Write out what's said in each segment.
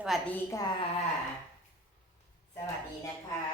สวัสดีค่ะ สวัสดีนะคะ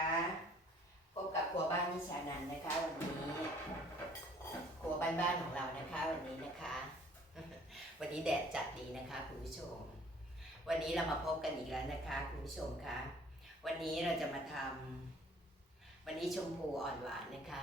พบกับครัวบ้านนิชานันนะคะ วันนี้ครัวบ้านๆของเรานะคะ วันนี้นะคะ วันนี้แดดจัดดีนะคะคุณผู้ชม วันนี้เรามาพบกันอีกแล้วนะคะคุณผู้ชมคะวันนี้เราจะมาทำวันนี้ชมพูอ่อนหวานนะคะ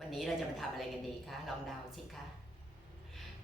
วันนี้เราจะมาทำอะไรกันดีคะลองเดาสิคะ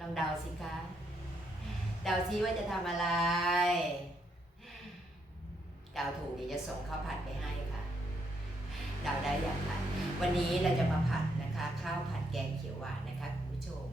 ลองเดาสิคะ เดาซิว่าจะทำอะไรเดาถูกเดี๋ยวจะส่งข้าวผัดไปให้ค่ะเดาได้อย่างค่ะ วันนี้เราจะมาผัดนะคะ ข้าวผัดแกงเขียวหวานนะคะคุณผู้ชม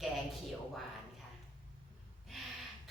แกงเขียวหวานค่ะ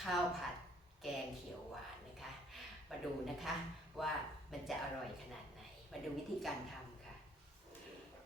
ข้าวผัดแกงเขียวหวานนะคะ มาดูนะคะว่ามันจะอร่อยขนาดไหน มาดูวิธีการทำค่ะ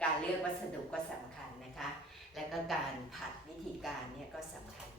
การเลือกวัสดุก็สำคัญนะคะ แล้วก็การผัดวิธีการเนี่ยก็สำคัญ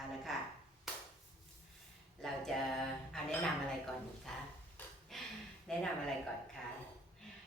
เอาละค่ะ เราจะเอาแนะนำอะไรก่อนดีคะแนะนำอะไรก่อนคะ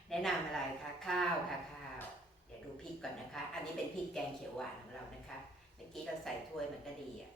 แนะนำอะไรคะข้าวค่ะข้าว เดี๋ยวดูพริกก่อนนะคะ อันนี้เป็นพริกแกงเขียวหวานของเรานะคะเมื่อกี้เราใส่ถ้วยมันก็ดีอะ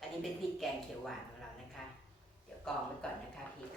อันนี้เป็นพริกแกงเขียวหวานของเรานะคะ เดี๋ยวกรองไว้ก่อนนะคะพริก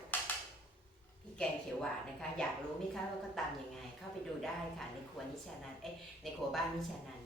พริกแกงเขียวหวานนะคะ อยากรู้ไหมคะว่าเขาตำยังไง เข้าไปดูได้ค่ะในครัวนิชานันเอ๊ะในครัวบ้านนิชานัน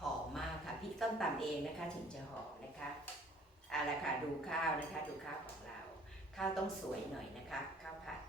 หอมมากค่ะพริกต้องตำเองนะคะถึงจะหอมนะคะเอาละค่ะดูข้าวนะคะดูข้าวของเรา ข้าวต้องสวยหน่อยนะคะ ข้าวผัด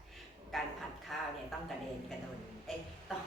การผัดข้าวเนี่ยต้องกระเด็นกระดนเอ๊ะต้อง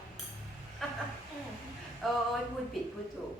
โอ้ยพูดผิดพูดถูก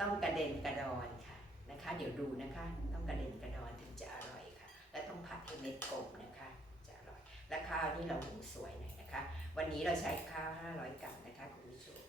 ต้องกระเด็นกระดอนค่ะนะคะ เดี๋ยวดูนะคะ ต้องกระเด็นกระดอนถึงจะอร่อยค่ะ และต้องผัดให้เม็ดกลมนะคะจะอร่อย และข้าวนี่เราหุงสวยหน่อยนะคะ วันนี้เราใช้ข้าว 500 กรัมนะคะคุณผู้ชม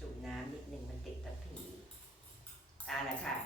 จุ่มน้ำนิดนึงมันติดตะพีเอาละค่ะ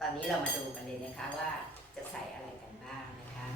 ตอนนี้เรามาดูกันเลยนะคะว่าจะใส่อะไรกันบ้างนะคะ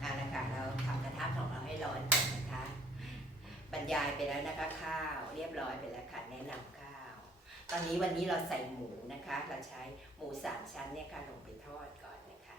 เอาละค่ะเราทำกระทะของเราให้ร้อนก่อนนะคะ บรรยายไปแล้วนะคะ ข้าวเรียบร้อยไปแล้วค่ะแนะนำข้าว ตอนนี้วันนี้เราใส่หมูนะคะ เราใช้หมูสามชั้นเนี่ยค่ะลงไปทอดก่อนนะคะ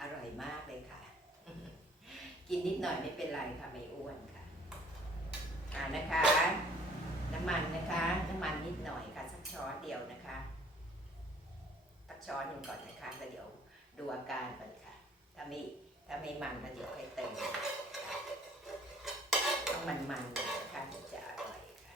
อร่อยมากเลยค่ะ กินนิดหน่อยไม่เป็นไรค่ะไม่อ้วนค่ะอ่านะคะำมันนะคะน้ำมันนิดหน่อยค่ะสักช้อนเดียวนะคะสักช้อนหนึ่งก่อนนะคะแล้วเดี๋ยวดูอาการก่อนค่ะ ถ้าไม่ถ้าไม่มันก็เดี๋ยวให้เติมต้องมันมันๆนะคะถึงจะอร่อยค่ะ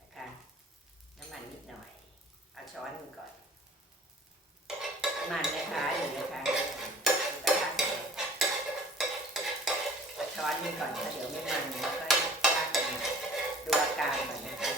นะคะน้ำมันนิดหน่อยเอาช้อนหนึ่งก่อนมันนะคะอยู่นะคะดูกระช้อนหนึ่งก่อนค่ะเดี๋ยวไม่มันแล้วก็เลยดูอาการก่อนนะคะ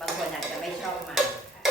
บางคนอาจจะไม่ชอบมันค่ะ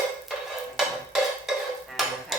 เอาละค่ะ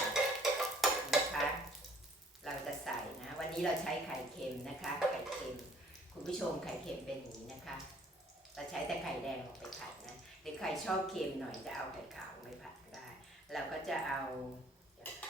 นะคะ เราจะใส่ นี้เราใช้ไข่เค็มนะคะ ไข่เค็ม คุณผู้ชมไข่เค็มเป็นอย่างนี้นะคะเราใช้แต่ไข่แดงลงไปผัดนะหรือใครชอบเค็มหน่อยจะเอาไข่ขาวลงไปผัดก็ได้ เราก็จะเอา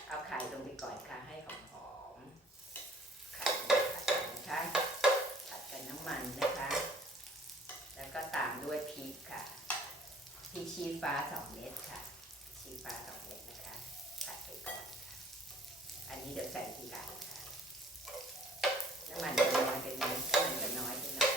เอาไข่ลงไปก่อนค่ะให้หอมๆไข่ลงไปผัดนะคะผัดกับน้ำมันนะคะ แล้วก็ตามด้วยพริกค่ะพริกชี้ฟ้าสองเม็ดค่ะชี้ฟ้าสองเม็ดนะคะผัดไปก่อนค่ะอันนี้เดี๋ยวใส่ทีหลัง น้ำมันจะน้อยไปไหมน้ำมันจะน้อยไปหน่อย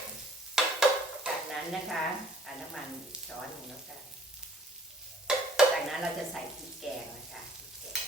จากนั้นนะคะเอาน้ำมันอีกช้อนหนึ่งแล้วกันจากนั้นเราจะใส่พริกแกงนะคะพริกแกง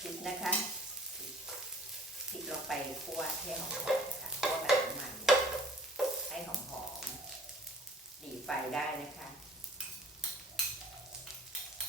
พริกนะคะพริกลงไปคั่วให้หอมๆนะคะคั่วแบบน้ำมันนให้หอมๆดีไฟได้นะคะ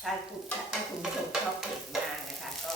ถ้าคุณถ้าคุณผู้ชมชอบเผ็ดมากนะคะ ก็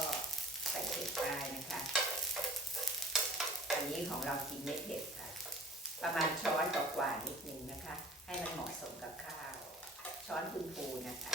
ใส่เผ็ดได้นะคะันนี้ของเรากินไม่เผ็ดค่ะ ประมาณช้อนกว่าๆนิดนึงนะคะ ให้มันเหมาะสมกับข้าว ช้อนคุณปูนะคะ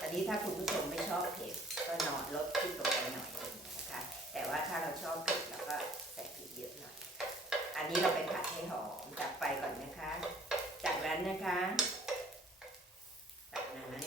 ตอนนี้ถ้าคุณผู้ชมไม่ชอบเผ็ดก็นอนลดพริกลงไปหน่อยนึงนะคะ แต่ว่าถ้าเราชอบเผ็ดเราก็ใส่พริกเยอะหน่อย อันนี้เราไปผัดให้หอมจากไฟก่อนนะคะ จากนั้นนะคะจากนั้น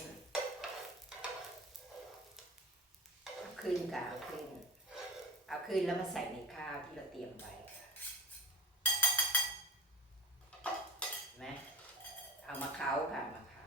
ขึ้นค่ะเอาขึ้นเอาขึ้นแล้วมาใส่ในข้าวที่เราเตรียมไว้ค่ะ เห็นไหมามาเคาค่ะมาเคา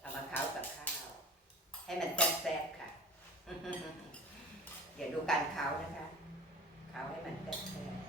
เอามาเคากับข้าว ให้มันแซ่บๆค่ะเดี๋ยวดูการเคานะคะเคาให้มันแซ่บๆ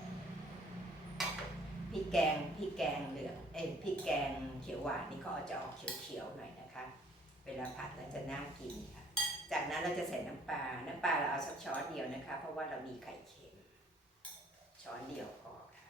พริกแกงพริกแกงเหลืองเอ้พริกแกงเขียวหวานนี่ก็จะออกเขียวๆหน่อยนะคะ เวลาผัดแล้วจะน่ากินค่ะจจากนั้นเราจะใส่น้ำปลาน้ำปลาเราเอาสักช้อนเดียวนะคะ เพราะว่าเรามีไข่เค็มช้อนเดียวพอค่ะ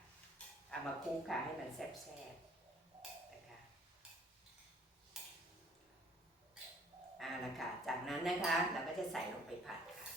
เอามาคลุกค่ะให้มันแซ่บๆนะคะอ่า ละค่ะ จากนั้นนะคะเราก็จะใส่ลงไปผัดค่ะ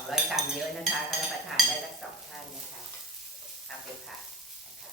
200 กรัมเยอะนะคะก็รับประทานได้สักสองท่านนะคะเอาไปผัดนะคะ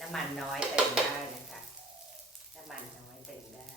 น้ำมันน้อยเติมได้นะคะ น้ำมันน้อยเติมได้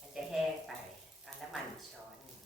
มันจะแห้งไปเอาน้ำมันช้อนหนึ่ง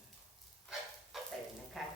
เติมนะคะ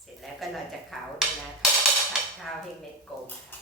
เสร็จแล้วก็เราจะเคล้าด้วยนะคะผัดข้าวให้เม็ดกลมค่ะ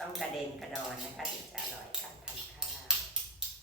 ต้องกระเด็นกระดอนนะคะถึงจะอร่อยการทำข้าว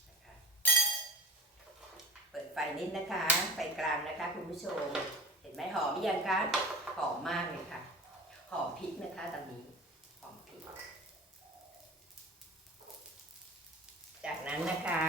นะคะ เปิดไฟนิดนะคะ ไฟกลางนะคะคุณผู้ชม เห็นไหมหอมยังคะ หอมมากเลยค่ะ หอมพริกนะคะตอนนี้ หอมพริก จากนั้นนะคะ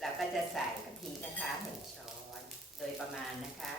เราก็จะใส่กะทินะคะหนึ่งช้อน โดยประมาณนะคะ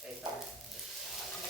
โดยประมาณหนึ่งช้อน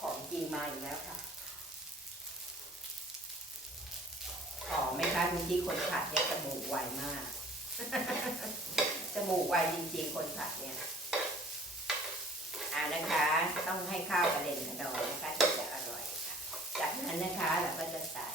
ของจริงมา อีกแล้วค่ะหอมไหมคะดูที่คนผัดเนี่ยจมูกไวมาก จมูกไวจริงๆคนผัดเนี่ย อ่านะคะ ต้องให้ข้าวกระเด็นกระดอนนะคะถึงจะอร่อยค่ะ จากนั้นนะคะเราก็จะใส่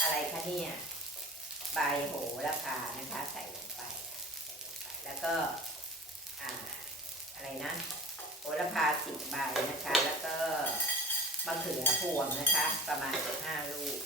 อะไรคะเนี่ยใบโหระพานะคะ ใส่ลงไปใส่ลงไป แล้วก็อ่าอะไรนะโหระพาสิบใบนะคะ แล้วก็ มะเขือพวงนะคะ ประมาณสิบห้าลูก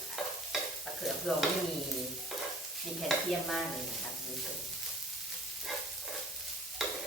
มะเขือพวงไม่มีมีแคลเซียมมากเลยนะคะคุณผู้ชม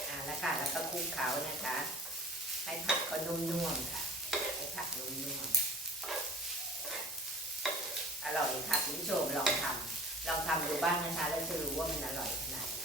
อ่าแล้วค่ะแล้วก็คลุกเขานะคะ ให้ผักก็นุ่มๆค่ะ ให้ผักนุ่มๆอร่อยค่ะคุณผู้ชมลองทำลองทำดูบ้างนะคะ แล้วจะรู้ว่ามันอร่อยขนาดไหน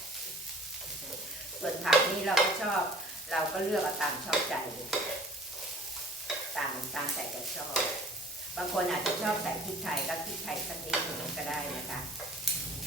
ส่วนผักนี่เราก็ชอบ เราก็เลือกเอาตามชอบใจเลย ตามตามแต่จะชอบ บางคนอาจจะชอบใส่พริกไทยก็พริกไทยสักนิดหนึ่งก็ได้นะคะ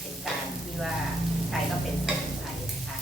เป็นการที่ว่าพริกไทยก็เป็นสมุนไพรนะคะ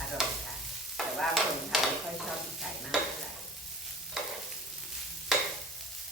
อร่อยค่ะ แต่ว่าคนไทยไม่ค่อยชอบพริกไทยมากเท่าไหร่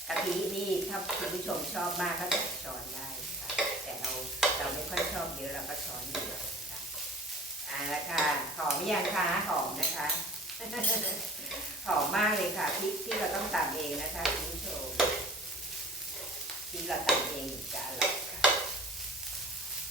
กะทินี่ถ้าคุณผู้ชมชอบมากก็ใส่ช้อนได้ค่ะ แต่เราเราไม่ค่อยชอบเยอะเราก็ช้อนเดียวค่ะอ่าละค่ะหอมยังคะหอมนะคะ หอมมากเลยค่ะพริกที่เราต้องตำเองนะคะคุณผู้ชมพริกเราตำเองจะอร่อยค่ะ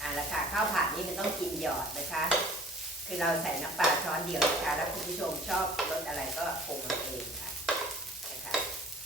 อ่าละค่ะข้าวผัดนี่มันต้องกินหยอดนะคะ คือเราใส่น้ำปลาช้อนเดียวนะคะแล้วคุณผู้ชมชอบรสอะไรก็ปรุงเอาเองค่ะนะคะ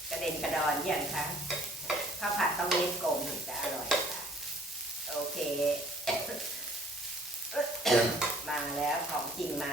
กระเด็นกระดอนยังคะข้าวผัดต้องเล็กกลมถึงจะอร่อยค่ะโอเคมาแล้วของจริงมา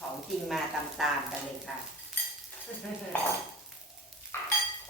ของจริงมาตามๆกันเลยค่ะ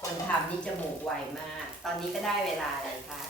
คนทำนี่จมูกไวมาก ตอนนี้ก็ได้เวลาเลยค่ะ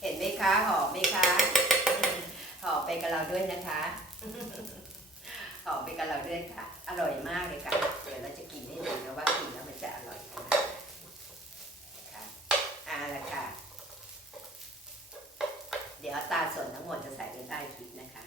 เห็นไหมคะหอมไหมคะหอมไปกับเราด้วยนะคะหอมไปกับเราด้วยค่ะ อร่อยมากเลยค่ะ เดี๋ยวเราจะกินให้ดูนะว่ากินแล้วมันจะอร่อยขนาดไหนนะคะอ่าละค่ะ เดี๋ยวตาส่วนทั้งหมดจะใส่ไว้ใต้คลิปนะคะ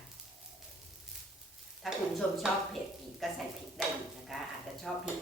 ถ้าคุณชมชอบเผ็ดอีกก็ใส่พริกได้อีกนะคะ อาจจะชอบพริก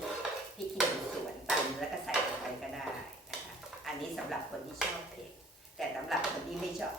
พริกขี้หนูสวนตำแล้วก็ใส่ลงไปก็ได้นะคะ อันนี้สำหรับคนที่ชอบเผ็ดแต่สำหรับคนที่ไม่ชอบ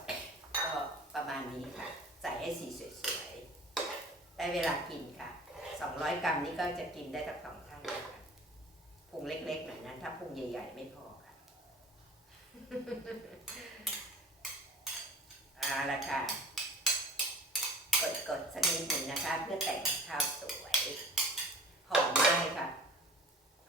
ก็ประมาณนี้ค่ะ ใส่ให้สีสวยๆได้เวลากินค่ะ 200 กรัมนี่ก็จะกินได้ทั้งสองท่านค่ะพุงเล็กๆหน่อยนะถ้าพุงใหญ่ ๆ ไม่พอค่ะเอาละค่ะ กดกดๆสักนิดหนึ่งนะคะ เพื่อแต่งข้าวสวย หอมมากค่ะ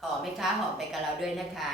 หอมไหมคะหอมไปกับเราด้วยนะคะ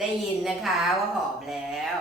ได้ยินนะคะว่าหอมแล้ว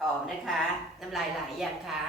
หอมนะคะ น้ำลายไหลยังคะ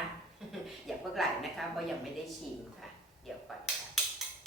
อย่าเพิ่งไหลนะคะเพราะยังไม่ได้ชิมค่ะ เดี๋ยวก่อนค่ะ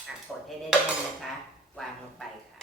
อะกดให้แน่นๆนะคะ วางลงไปค่ะ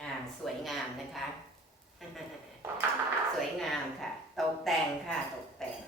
อ่าสวยงามนะคะ สวยงามค่ะ ตกแต่งค่ะตกแต่ง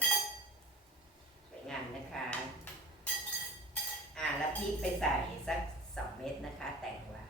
งามนะคะ อ่าแล้วพริกไปใส่สักสองเม็ดนะคะ แต่งไว้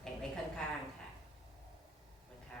แต่งไว้ข้างๆค่ะนะคะ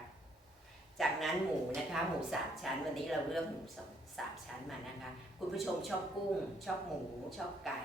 จากนั้นหมูนะคะหมูสามชั้นวันนี้เราเลือกหมูสองสามชั้นมานะคะ คุณผู้ชมชอบกุ้ง ชอบหมู ชอบไก่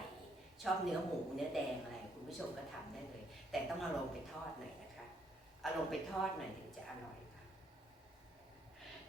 ชอบเนื้อหมูเนื้อแดงอะไร คุณผู้ชมก็ทำได้เลย แต่ต้องเอาลงไปทอดหน่อยนะคะ เอาลงไปทอดหน่อยถึงจะอร่อยค่ะ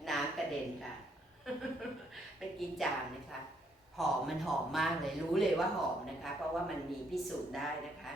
น้ำกระเด็นค่ะ ไปกินจามนะคะ หอมมันหอมมากเลยรู้เลยว่าหอมนะคะ เพราะว่ามันมีพิสูจน์ได้นะคะ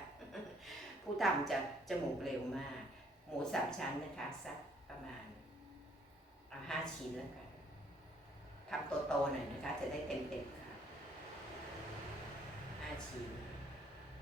ผู้ทำจะจมูกเร็วมาก หมูสามชั้นนะคะสักประมาณเอาห้าชิ้นแล้วกันทำโตๆหน่อยนะคะ จะได้เต็มๆค่ะห้าชิ้น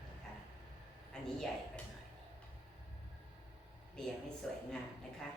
นะคะอันนี้ใหญ่ไปหน่อยเรียงให้สวยงามนะคะ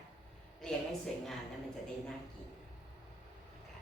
เรียงให้สวยงามแล้วมันจะได้น่ากินนะคะ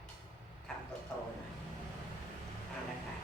ทำโตๆหน่อยเอาละค่ะ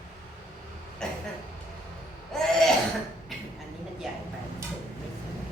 อันนี้มันใหญ่ไปมันสูงไม่สวย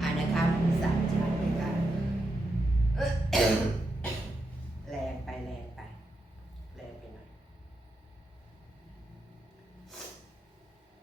อ่านะคะสามชั้นนะคะ แรงไปแรงไปแรงไปหน่อย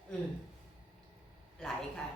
อืมไหล ค่ะ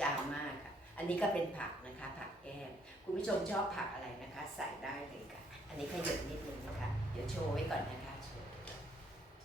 จางมากค่ะ อันนี้ก็เป็นผักนะคะ ผักแก้มคุณผู้ชมชอบผักอะไรนะคะ ใส่ได้เลยค่ะ อันนี้ขยับนิดนึงนะคะ เดี๋ยวโชว์ไว้ก่อนนะคะ โชว์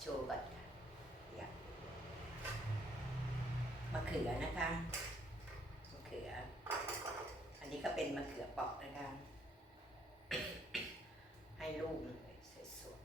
โชว์ก่อนค่ะอยามะเขือนะคะมะเขือ อันนี้ก็เป็นมะเขือปอกนะคะ ให้ลูกเลยสวย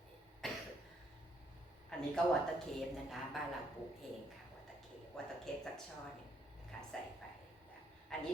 ๆอันนี้ก็วอเตอร์เคฟนะคะ บ้านเราปลูก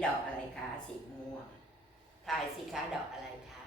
นะอันนี้ดอกอะไรคะสีม่วงทายสิคะดอกอะไรคะ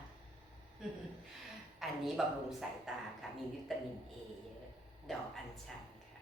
อันนี้บำรุงสายตาค่ะ มีวิตามินเอเยอะ ดอกอัญชันค่ะ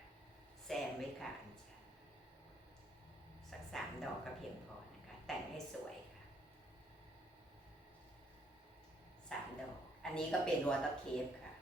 แซมไว้ค่ะอัญชัน สักสามดอกก็เพียงพอนะคะ แต่งให้สวยค่ะ สามดอก อันนี้ก็เป็นวอเตอร์เคฟค่ะ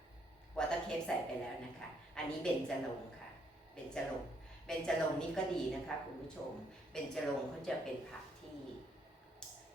วอเตอร์เคฟใส่ไปแล้วนะคะ อันนี้เบญจรงค์ค่ะ เบญจรงค์เบญจรงค์นี่ก็ดีนะคะคุณผู้ชม เบญจรงค์เขาจะเป็นผัก ที่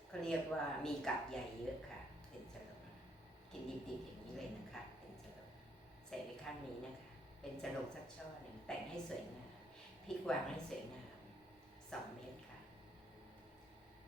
เขาเรียกว่ามีกากใยเยอะค่ะเบญจรงค์กินดิบๆอย่างนี้เลยนะคะเบญจรงค์ใส่ไปข้างนี้นะคะเบญจรงค์สักช่อหนึ่งแต่งให้สวยงามพริกวางให้สวยงามสองเม็ดค่ะ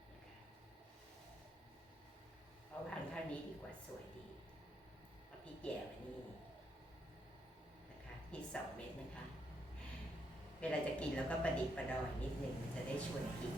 นะคะเอาวางข้างนี้ดีกว่าสวยดีเอาพริกแย่มานี่นะคะพริกสองเม็ดนะคะ เวลาจะกินแล้วก็ประดิษฐ์ประดอยนิดหนึ่งมันจะได้ชวนกิน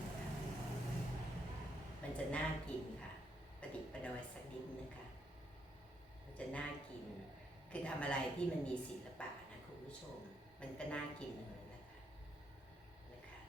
มันจะน่ากินค่ะ ประดิษฐ์ประดอยสักนิดนะคะ มันจะน่ากิน คือทำอะไรที่มันมีศิลปะนะคุณผู้ชม มันก็น่ากินเลยนะคะนะคะ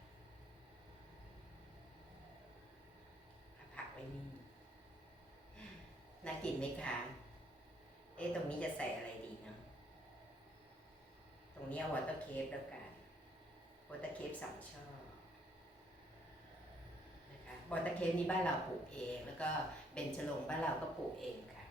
ผักไว้นี่น่ากินไหมคะ เอ๊ะตรงนี้จะใส่อะไรดีเนาะตรงนี้อวอเตอร์เคฟแล้วกันวอเตอร์เคฟสองช่อน อตอร์เคฟนี้บ้านเราปลูกเอง แล้วก็เบญจรงบ้านเราก็ปลูกเองค่ะ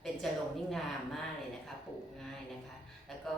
เบญจรงนี่งามมากเลยนะคะปลูกง่ายนะคะ แล้วก็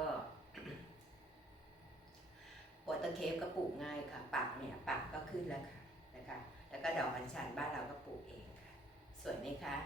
วอตอร์เคฟก็ปลูกง่ายค่ะปักเนี่ยปักก็ขึ้นแล้วค่ะนะคะ แล้วก็ดอกอัญชันบ้านเราก็ปลูกเองค่ะ สวยไหมคะ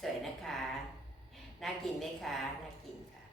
สวยนะคะน่ากินไหมคะน่ากินค่ะ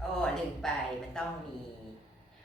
โอ้ลืมไปมันต้องมี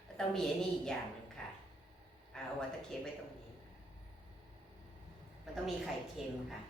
มันต้องมีไอ้นี่อีกอย่างหนึ่งค่ะเอาวอเตอร์เคฟไว้ตรง มันต้องมีไข่เค็มค่ะ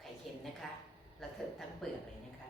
ไข่เค็มนะคะเราเถิบทั้งเปลือกเลยนะคะ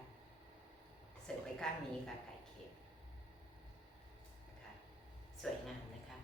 เสิร์ฟไปข้างนี้ค่ะไข่เค็มนะคะสวยงามนะคะ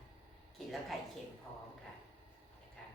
กินแล้วไข่เค็มพร้อมค่ะนะคะ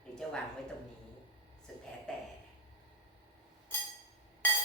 หรือจะวางไว้ตรงนี้ สุดแท้แต่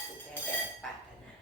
สุดแท้แต่ปรารถนา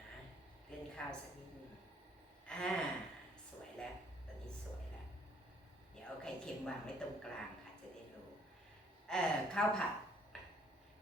เล่นข้าวสักนิดนึงอ่า สวยแล้ว ตอนนี้สวยแล้ว เดี๋ยวเอาไข่เค็มวางไว้ตรงกลางค่ะ จะได้รู้ เอ่อ ข้าวผัด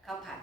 ข้าวผัด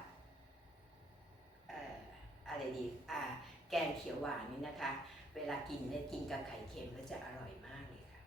เอ่ออะไรดีอ่าแกงเขียวหวานนี่นะคะ เวลากินเนี่ยกินกับไข่เค็มแล้วจะอร่อยมากเลยค่ะ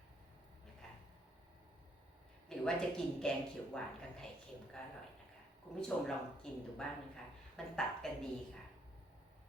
นะคะหรือว่าจะกินแกงเขียวหวานกับไข่เค็มก็อร่อยนะคะคุณผู้ชมลองกินดูบ้างนะคะ มันตัดกันดีค่ะ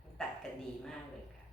มันตัดกันดีมากเลยค่ะ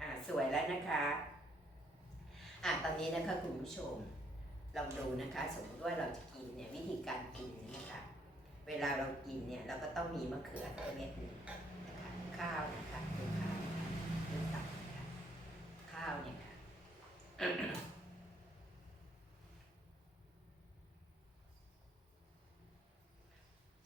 อ่าสวยแล้วนะคะอ่าตอนนี้นะคะคุณผู้ชม ลองดูนะคะ สมมติว่าเราจะกินเนี่ยวิธีการกินนะคะ เวลาเรากินเนี่ยเราก็ต้องมีมะเขือเม็ดนึงนะคะข้าวนะคะดูข้าวนะคะดูตับนะคะข้าวเนี่ยค่ะ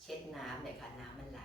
เช็ดน้ำเลยค่ะน้ำมันไหล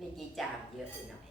มีกี่จามเยอะไปหน่อย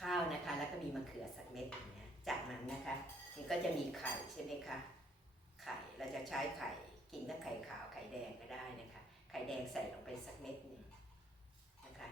ข้าวนะคะ แล้วก็มีมะเขือสักเม็ดนะจากนั้นนะคะ นี่ก็จะมีไข่ใช่ไหมคะไข่เราจะใช้ไข่กินทั้งไข่ขาวไข่แดงก็ได้นะคะ ไข่แดงใส่ลงไปสักเม็ดหนึ่งนะคะ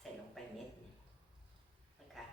ใส่ลงไปเม็ดหนึ่งนะคะ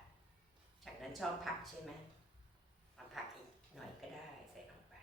จากนั้นชอบผักใช่ไหมเอาผักอีกหน่อยก็ได้ใส่ลงไป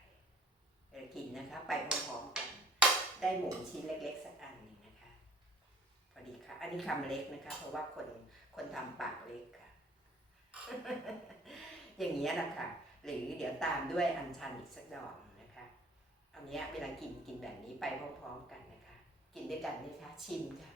เออกินนะคะ ไปพร้อมๆกัน ได้หมูชิ้นเล็ก ๆ สักอันหนึ่งนะคะพอดีค่ะ อันนี้คำเล็กนะคะ เพราะว่าคนคนทำปากเล็กค่ะ อย่างนี้แหละค่ะ หรือเดี๋ยวตามด้วยอัญชันอีกสักดอกนะคะอันนี้เวลากินกินแบบนี้ไปพร้อมๆกันนะคะ กินด้วยกันนะคะชิมค่ะ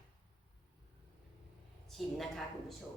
ชิมนะคะคุณผู้ชม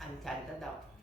อันชันก็ดอก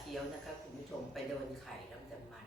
เคี้ยวนะคะคุณผู้ชมไปโดนไข่แล้วจะมัน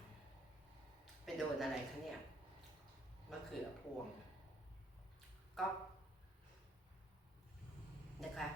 ไปโดนอะไรคะเนี่ยมะเขือพวงก็นะคะ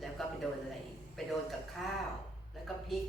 แล้วก็ไปโดนอะไร ไปโดนกับข้าว แล้วก็พริก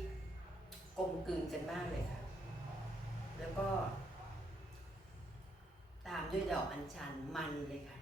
กลมกลืนกันมากเลยค่ะ แล้วก็ ตามด้วยดอกอัญชันมันเลยค่ะ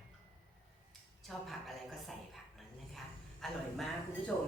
ชอบผักอะไรก็ใส่ผักนั้นนะคะ อร่อยมากคุณผู้ชม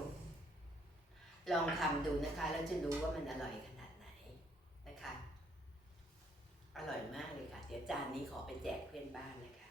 ลองทำดูนะคะ แล้วจะรู้ว่ามันอร่อยขนาดไหนนะคะ อร่อยมากเลยค่ะ เดี๋ยวจานนี้ขอไปแจกเพื่อนบ้านนะคะ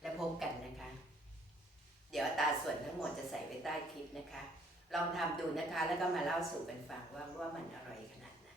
แล้วพบกันนะคะ เดี๋ยวตาส่วนทั้งหมดจะใส่ไว้ใต้คลิปนะคะ ลองทำดูนะคะ แล้วก็มาเล่าสู่กันฟังว่าว่ามันอร่อยขนาดไหน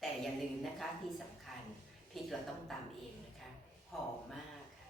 แต่อย่าลืมนะคะที่สำคัญพริกเราต้องตำเองนะคะหอมมากค่ะ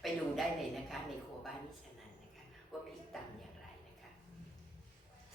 ไปดูได้เลยนะคะในครัวบ้านนิชนันนะคะ ว่าพริกตำอย่างไรนะคะ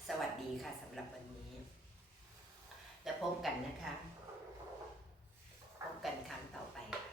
สวัสดีค่ะสำหรับวันนี้แล้วพบกันนะคะ พบกันครั้งต่อไปค่ะ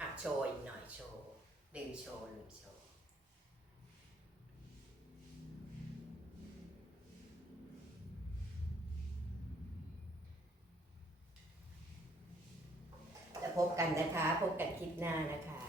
อะโชว์อีกหน่อยโชว์ลืมโชว์ลืมโชว์แล้วพบกันนะคะ พบกันคลิปหน้านะคะ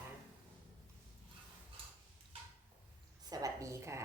สวัสดีค่ะ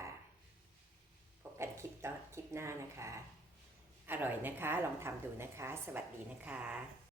พบกันคลิปต่อคลิปหน้านะคะ อร่อย นะคะ ลองทำดูนะคะ สวัสดีนะคะ